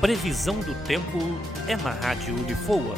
Previsão do tempo é na Rádio Unifoa.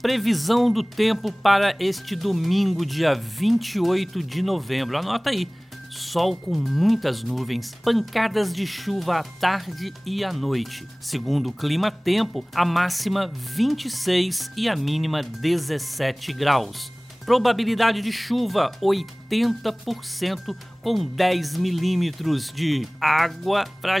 Previsão do tempo para este domingo, dia 28 de novembro. Anota aí. Sol com muitas nuvens, pancadas de chuva à tarde e à noite. Segundo o Clima Tempo, a máxima 26 e a mínima 17 graus. Probabilidade de chuva 80% com 10 milímetros de água pra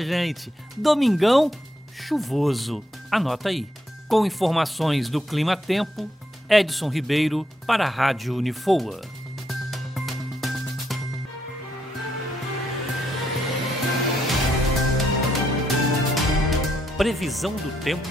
gente. Domingão chuvoso. Anota aí. Com informações do Clima Tempo, Edson Ribeiro para a Rádio Unifoa. Previsão do tempo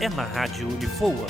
é na Rádio Unifoa.